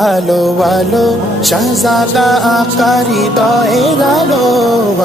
আলো আলো শাহজাদা আকারি দয়ের আলো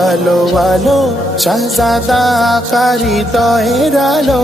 আলো আলো শাহজাদা আকারি দয়ের আলো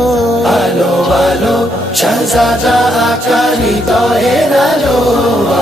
আলো আলো শাহজাদা আকারি দয়ের আলো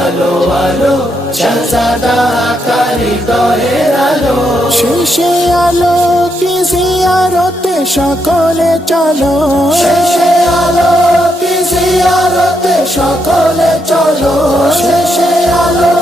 আলো আলো শাহজাদা আকারি দয়ের আলো শেষে আলো কি জিয়ারতে সকলে চলো। শেষে আলো কি জিয়ারতে সকলে চলো। শেষে আলো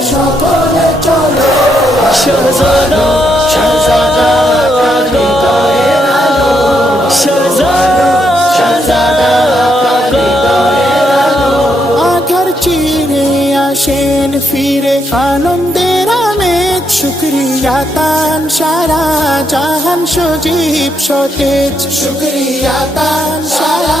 আসেন ফিরে আনন্দের আমেজ শুক্রিয়া তান সারা জাহান সজীব সতেজ। শুক্রিয়া তান সারা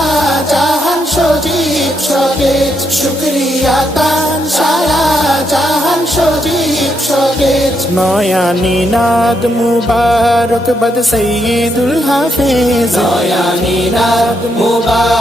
জাহান সজীব সতেজ। শুক্রিয়া তান সারা জাহান সজীব সতেজ। নয়া নিনাদ মুবারক বদ সৈয়দুল হাফেজ। নয়া নিনাদ মুবারক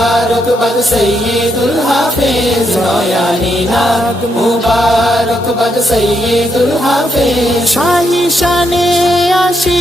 বদ সৈয়দুল হাফেজ মুবারক বদ সৈয়দুল হাফেজ শাহি শানে আশি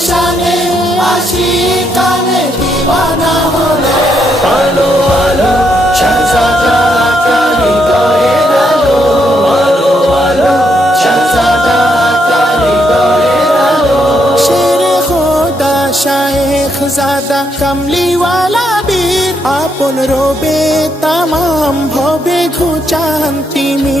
জাদা কামলিওয়ালা বীর আপন রবে তামাম ভবে ঘুচান তিনি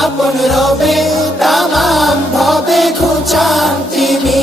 আপন রবে তামাম ভবে ঘুচান তিনি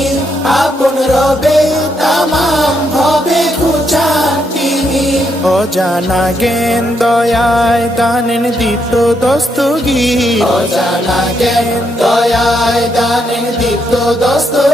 আপন রবে তামাম ভবে ঘুচান তিনি অজানা জ্ঞান দয়ায় দানেন দীপ্ত দস্তগীর। অজানা জ্ঞান দয়ায় দানেন দীপ্ত দস্তগীর।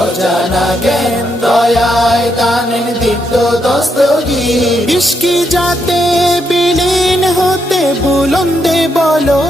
অজানা জ্ঞান দয়ায় দানেন দীপ্ত দস্তগীর ইস্কি যাতে বিলীন হতে বুলন্দে বলো।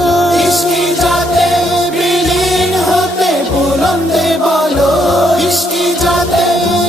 ইস্কি যাতে বিলীন হতে বুলন্দে বলো। ইস্কি যাতে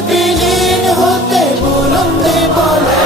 বিলীন হতে বুলন্দে বলো।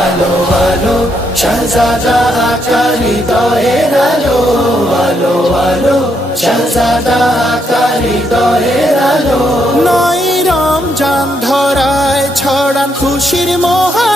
আলো আলো শাহজাদা আকারি দয়ের আলো আলো আলো শাহজাদা আকারি দয়ের খুশির মহাধুম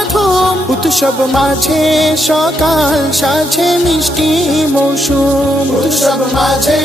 উৎসব মাঝে সকাল সাজে মিষ্টি মৌসুম। উৎসব মাঝে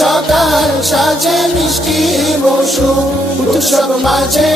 সকাল সাজে মিষ্টি মৌসুম। উৎসব মাঝে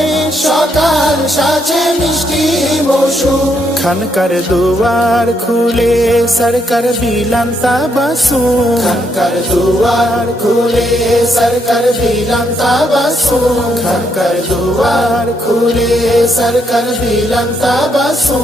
সকাল সাজে মিষ্টি মৌসুম। খানকার দুয়ার খুলে সরকার বিলান তাবাসু খানকার দুয়ার খুলে সরকার বিলান তাবাসু খানকার দুয়ার খুলে সরকার বিলান তাবাসু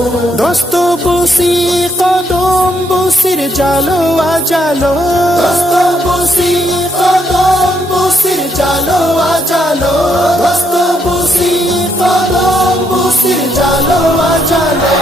দোস্ত বসি কদম বসির জালো আজালো। দোস্ত বসি কদম বসির জালো আজালো। দোস্ত বসি কদম বসির জালো আজালো।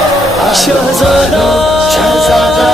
শাহজাদা শাহজাদা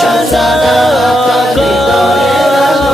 শাহজাদা কালি দয়ের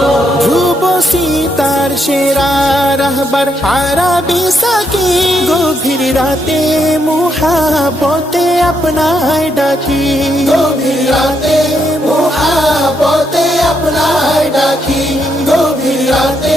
গভীর রাতে মুহাবতে আপনায় ডাকি গভীর রাতে মুহাবতে আপনায় ডাকি গভীর রাতে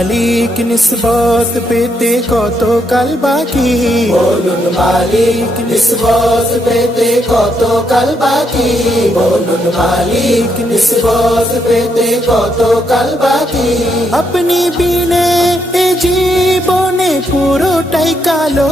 মালিক নিসবত পেতে কত কাল বাকি? বলুন মালিক নিসবত পেতে কত কাল বাকি? বলুন মালিক নিসবত পেতে কত কাল বাকি? আপনি বিনে এ জীবনে পুরোটাই কালো।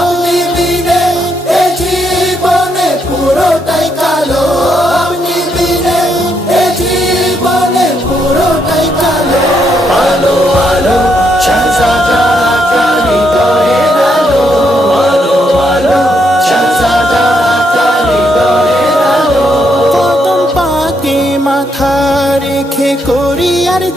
আপনি বিনে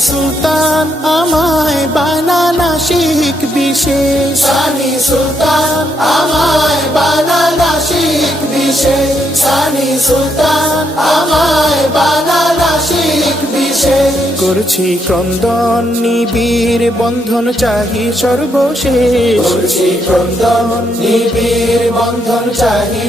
সুলতান আমায় বানানা শিখ বিশেষ। সানি সুলতান আমায় বানানা শিখ বিশেষ। সানি সুলতান আমায় বানানা শিখ বিশেষ। করছি ক্রন্দন নিবিড় বন্ধন চাহি সর্বশেষ। করছি ক্রন্দন নিবিড় বন্ধন চাহি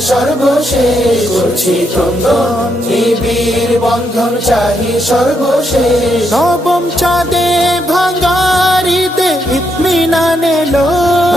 সর্বশেষ। করছি ক্রন্দন বন্ধন চাহি সর্বশেষ। নবম চাঁদে ভাঙ্গারিতে ইতমিনানে লো।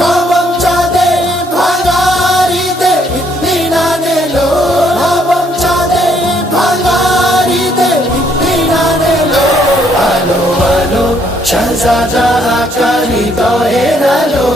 নবম চাঁদে ভাঙ্গারিতে ইতমিনানে লো। নবম চাঁদে ভাঙ্গারিতে ইতমিনানে লো। আলো আলো শাহজাদা আকারি দয়ের আলো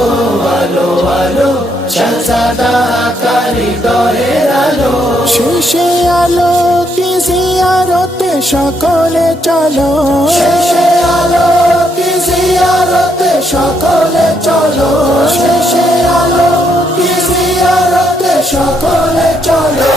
আলো আলো শাহজাদা আকারি দয়ের আলো শেষে আলো কি জিয়ারতে সকলে চলো। শেষে আলো কি জিয়ারতে সকলে চলো। শেষে আলো কি জিয়ারতে সকলে চলো।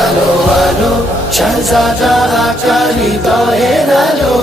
আলো আলো, শাহজাদা আকারি দয়ের আলো।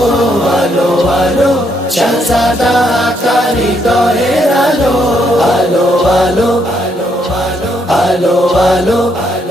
আলো আলো, শাহজাদা আকারি দয়ের আলো। আলো আলো আলো আলো আলো আলো